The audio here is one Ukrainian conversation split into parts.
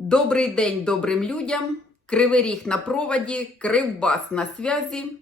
Добрий день добрим людям. Кривий ріг на проводі, кривбас на зв'язі.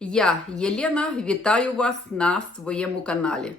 Я, Єлена, вітаю вас на своєму каналі.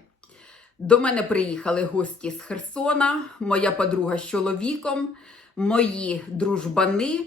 До мене приїхали гості з Херсона, моя подруга з чоловіком, мої дружбани.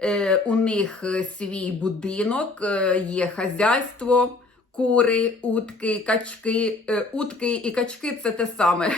Е, у них свій будинок, е, є хазяйство, кури, утки, качки. Е, утки і качки це те саме.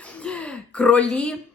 Кролі.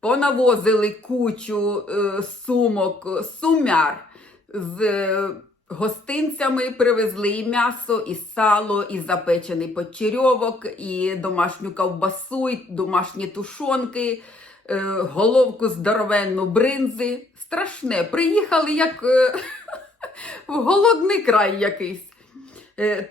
Понавозили кучу е, сумок, сумяр з е, гостинцями, привезли і м'ясо, і сало, і запечений почерьовок, і домашню ковбасу, і домашні тушонки, е, головку здоровенну бринзи. Страшне. Приїхали як в голодний край якийсь.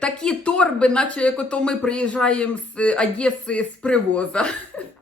Такі торби, наче як ото ми приїжджаємо з Одеси з привоза.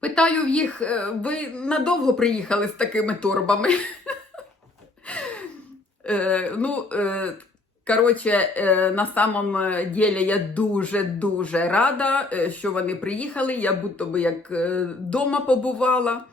Питаю в їх, е, ви надовго приїхали з такими торбами? Е, Ну, е, коротше, на самом ділі я дуже-дуже рада, що вони приїхали. Я будто би як вдома побувала.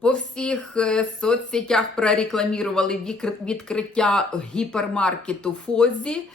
По всіх соцсетях прорекламували вікр- відкриття гіпермаркету Фозі.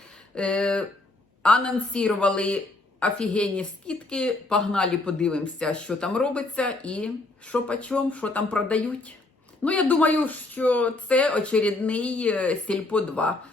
Анонсували офігенні скидки. Погнали, подивимося, що там робиться і що почем, що там продають. Ну, я думаю, що це очередний е, Сільпо 2.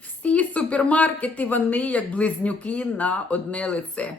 Всі супермаркети, вони як близнюки на одне лице.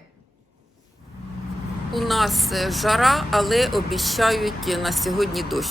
У нас е, жара, але обіцяють на сьогодні дощ.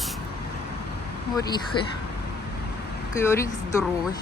Оріхи. Такий оріх здоровий.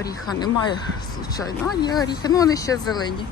Оріха немає, звичайно. А є оріхи, ну вони ще зелені.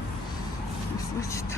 Ось бачите.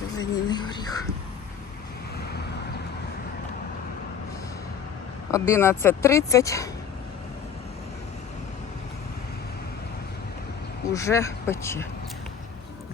Зеленіний оріх. 11.30. Уже пече.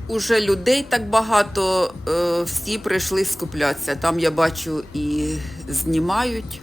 Уже людей так багато, е, всі прийшли скуплятися. Там я бачу і знімають.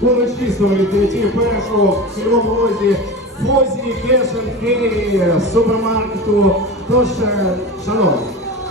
Кулачки свої ті першого в цілому розі Фозі, Кешенки, супермаркету. Тож, е, шановні,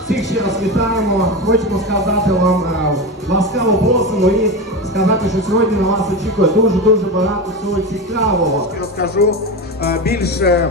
всіх ще раз вітаємо. Хочемо сказати вам е, ласкаво просимо і сказати, що сьогодні на вас очікує дуже-дуже багато всього цікавого. Розкажу е, більше,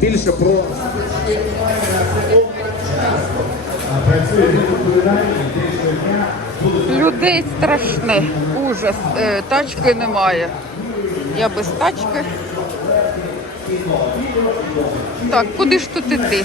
більше про. Людей страшне, ужас. Тачки немає. Я без тачки. Так, куди ж тут іти?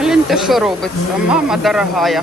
Гляньте, що робиться, мама дорогая.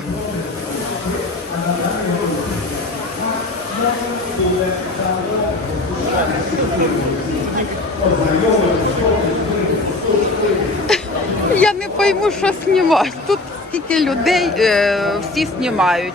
Я не пойму, що знімати. Тут скільки людей, е, всі знімають.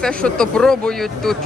Це що то пробують тут.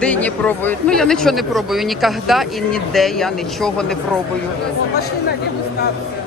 Дині пробують. Ну я нічого не пробую ніколи і ніде я нічого не пробую. Машина дегустація.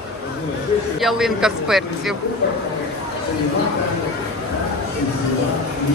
Ялинка з перців.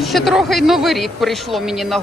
Ще трохи й новий рік прийшло мені на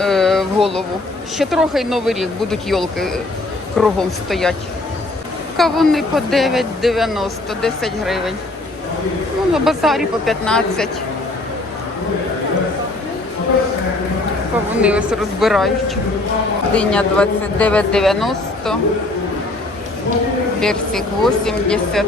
е, в голову. Ще трохи й новий рік будуть йолки кругом стоять. Кавуни по 9,90, 10 гривень. Ну, на базарі по 15. Кавуни ось розбирають. Диня 29,90. Персик 80.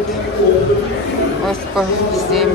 Ось по 70.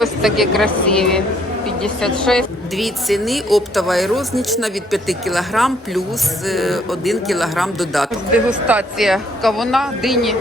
Ось такі красиві. 56. Дві ціни оптова і рознічна від 5 кг плюс 1 кг додаток. Дегустація кавуна, дині.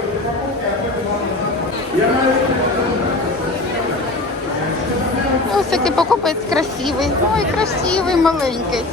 Ось який покупець красивий. Ой, красивий, маленький.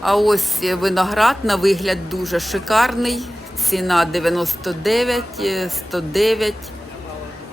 А ось виноград на вигляд дуже шикарний. Ціна 99, е, 109,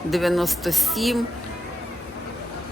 97.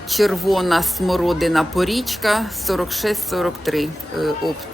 Червона смородина порічка 46-43 е, опт.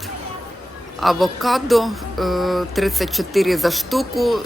Авокадо е, 34 за штуку.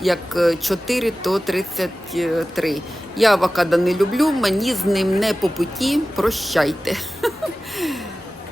Е, Як е, 4, то 33. Я авокадо не люблю, мені з ним не по путі. Прощайте.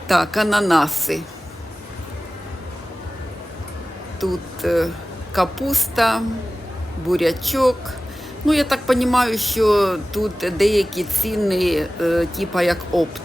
Так, ананаси. Тут е, капуста, бурячок. Ну, я так розумію, що тут деякі ціни, е, типа як опт.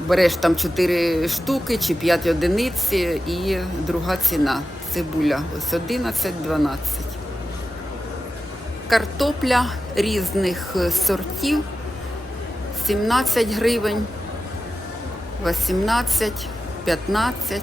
Береш там 4 штуки чи 5 одиниць і друга ціна. Цибуля ось 11-12. Картопля різних сортів 17 гривень, 18, 15.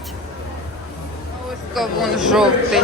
Ось кавун жовтий.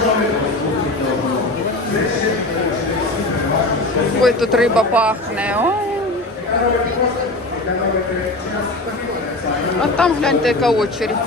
Ой, тут риба пахне. Ой. А там гляньте, яка очередь.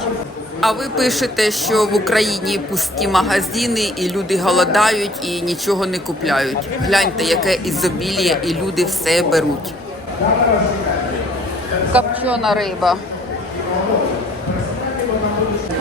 А ви пишете, що в Україні пусті магазини і люди голодають і нічого не купляють. Гляньте, яке ізобілія, і люди все беруть. Копчена риба.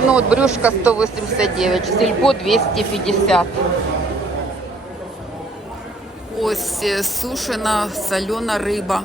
Ну от брюшка 189, сільпо 250. Ось е, сушена солена риба.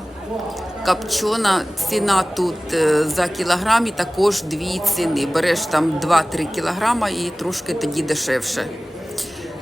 Копчена ціна тут е, за кілограм і також дві ціни. Береш там 2-3 кілограма і трошки тоді дешевше.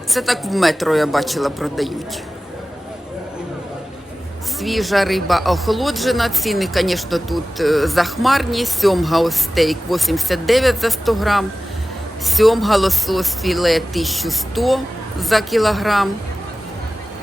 Це так в метро я бачила продають. Свіжа риба охолоджена. Ціни, звісно, тут е, захмарні. Сьомга ось стейк 89 за 100 грам. Сьомга лосось філе 1100 за кілограм.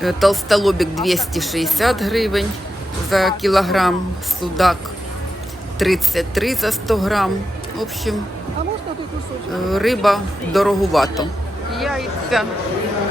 Е, Толстолобик 260 гривень за кілограм. Судак 33 за 100 грам. В общем, е, риба дороговато. Яйця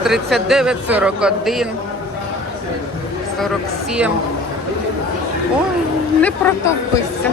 39, 41. 47. Ой, не протовпися.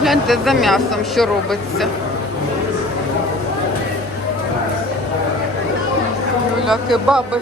Гляньте за м'ясом, що робиться. Гуля кебаби.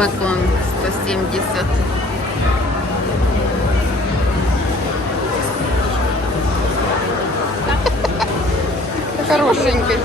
Бекон 170. Хорошенький.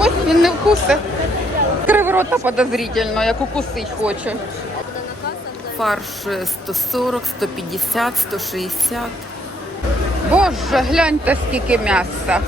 Ой, він не вкусе. Крив рота подозрительно, як укусить хоче. Фарш 140, 150, 160. Боже, гляньте, скільки м'яса.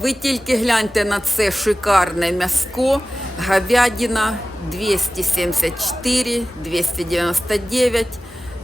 Ви тільки гляньте на це шикарне м'яско. Говядина 274, 299,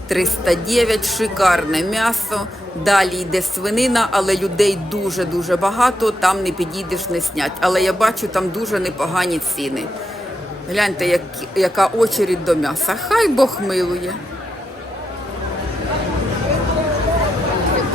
309. Шикарне м'ясо. Далі йде свинина, але людей дуже-дуже багато. Там не підійдеш, не снять. Але я бачу, там дуже непогані ціни. Гляньте, як, яка очередь до м'яса. Хай Бог милує.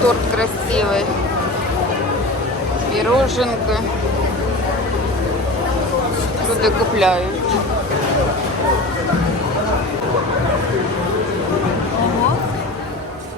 Торт красивий. Піроженки. Люди купляють.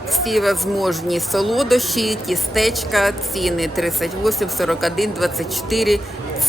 Всі возможні солодощі, тістечка, ціни 38, 41, 24.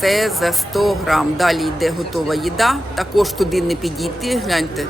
Це за 100 грам. Далі йде готова їда. Також туди не підійти. Гляньте,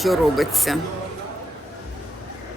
що робиться.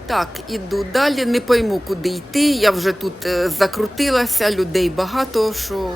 Так, іду далі, не пойму, куди йти. Я вже тут е, закрутилася, людей багато, що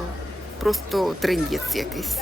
просто трендець якийсь.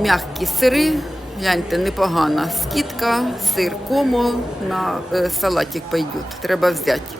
М'які сири, гляньте, непогана скидка, сир комо на е, салатик пойдет. Треба взяти.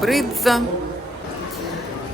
Бридза,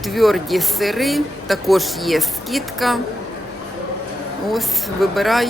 тверді сири, також є скидка. Ось вибирай,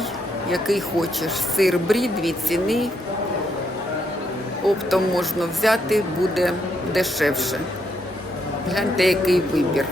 який хочеш. Сир брі, дві ціни. Оптом можна взяти, буде дешевше. Гляньте, який вибір.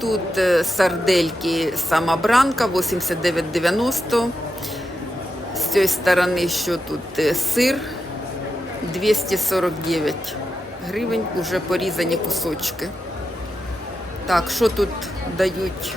Тут е, сардельки самобранка 89,90. З цієї сторони, що тут е, сир 249 гривень, уже порізані кусочки. Так, що тут дають?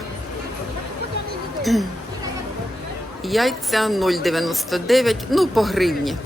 Яйця 0,99, ну по гривні.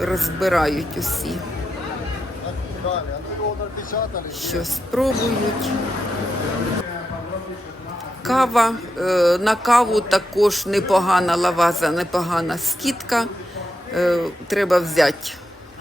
Розбирають усі. Що спробують. Кава. Е, На каву також непогана лаваза, непогана скидка. Е, Треба взяти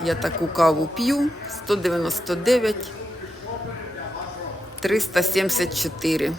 Я таку каву п'ю 199 374.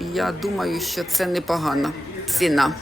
Я думаю, що це непогана ціна.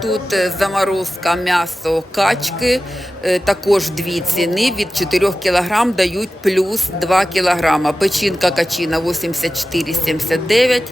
Тут е, заморозка м'ясо качки, е, також дві ціни. Від 4 кг дають плюс 2 кг. Печінка качина 84,79,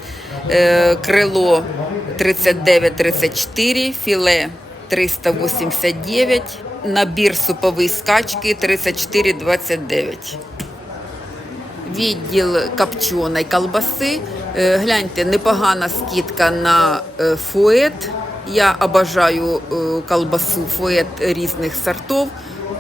е, крило 39,34, філе 389, набір суповий з качки 34,29 відділ копченої колбаси. Е, Гляньте, непогана скидка на е, фует. Я обожаю е, колбасу фует різних сортів.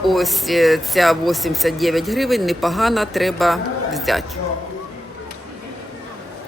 Ось ця 89 гривень, непогана, треба взяти.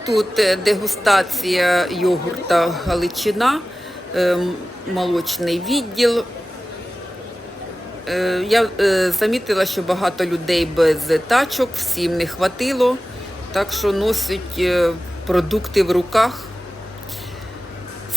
Тут дегустація йогурта Галичина, е, молочний відділ. Е, Я е, замітила, що багато людей без тачок, всім не хватило, так що носять е, продукти в руках.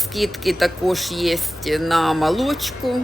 Скидки також є на молочку,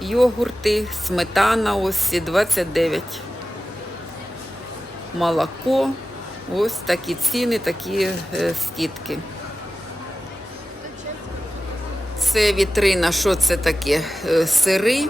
йогурти, сметана ось 29. Молоко, ось такі ціни, такі скидки. Це вітрина, що це таке? Е, Сири.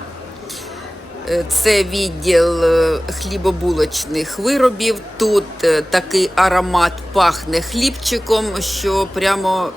Е, Це відділ е, хлібобулочних виробів. Тут такий аромат пахне хлібчиком, що прямо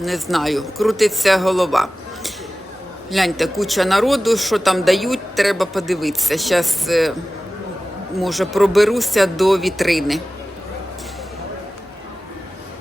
не знаю, крутиться голова. Гляньте, куча народу, що там дають, треба подивитися. Зараз, може, проберуся до вітрини.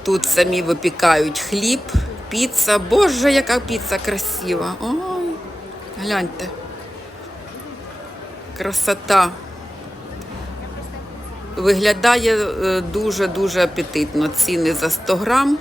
Тут самі випікають хліб, піца. Боже, яка піца красива. Ой, гляньте. Красота. Виглядає дуже-дуже апетитно. Ціни за 100 грам.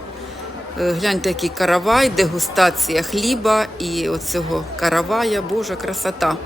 Е, Гляньте, який каравай, дегустація хліба і оцього каравая. Боже, красота.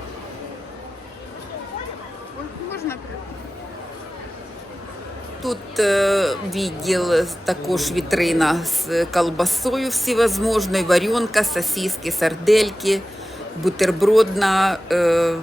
Тут е, відділ також вітрина з колбасою всевозможною, варенка, сосиски, сардельки, бутербродна е,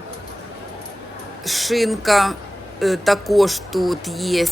шинка. Е, Також тут є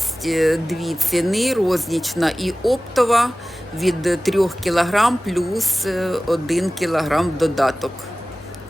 дві ціни, рознічна і оптова від 3 кг плюс 1 кг додаток.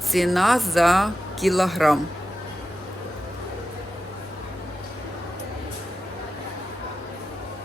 Ціна за кілограм.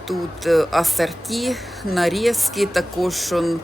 Тут е, асорті, нарізки, також он,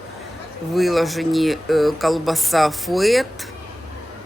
виложені е, колбаса фует.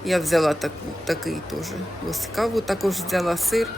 Я взяла таку, такий теж. Ось каву також взяла сир.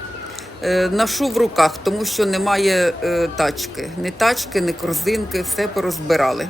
Е, Ношу в руках, тому що немає тачки. Ні тачки, ні корзинки, все порозбирали.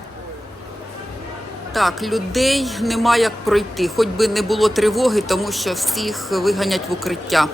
Так, людей немає як пройти, хоч би не було тривоги, тому що всіх виганять в укриття.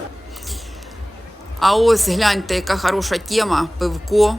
А ось гляньте, яка хороша тема, пивко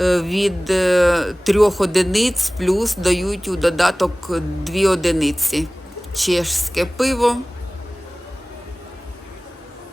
Е, від е, трьох одиниць плюс дають у додаток дві одиниці. Чешське пиво.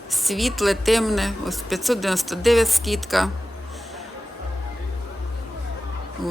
Світле, темне, ось 599 скидка.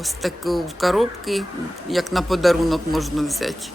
Ось таку в коробки, як на подарунок можна взяти.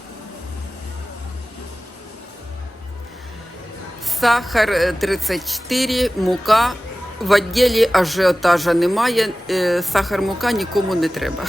Сахар е, 34, мука. В відділі ажіотажа немає. е, Сахар, мука нікому не треба.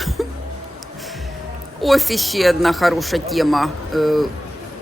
Ось іще одна хороша тема. е,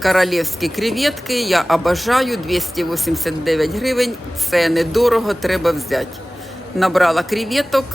Королівські креветки. Я обожаю 289 гривень. Це недорого, треба взяти. Набрала креветок.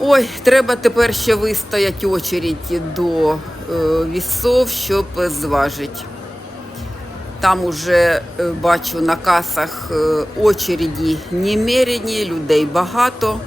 Ой, треба тепер ще вистояти очередь до е, вісов, щоб зважити. Там уже е, бачу на касах е, очереді немерені, людей багато.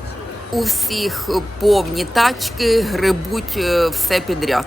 У всіх повні тачки, грибуть е, все підряд.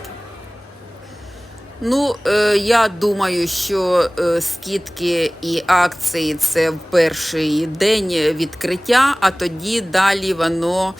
Ну, я думаю, що скидки і акції це в перший день відкриття, а тоді далі воно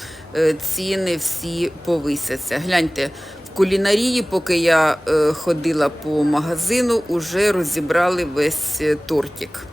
ціни всі повисяться. Гляньте, кулінарії, поки я е, ходила по магазину, уже розібрали весь е, тортик.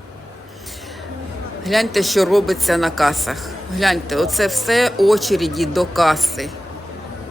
Гляньте, що робиться на касах. Гляньте, оце все очереді до каси.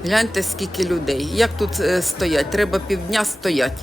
Гляньте, скільки людей. Як тут е, стоять? Треба півдня стоять.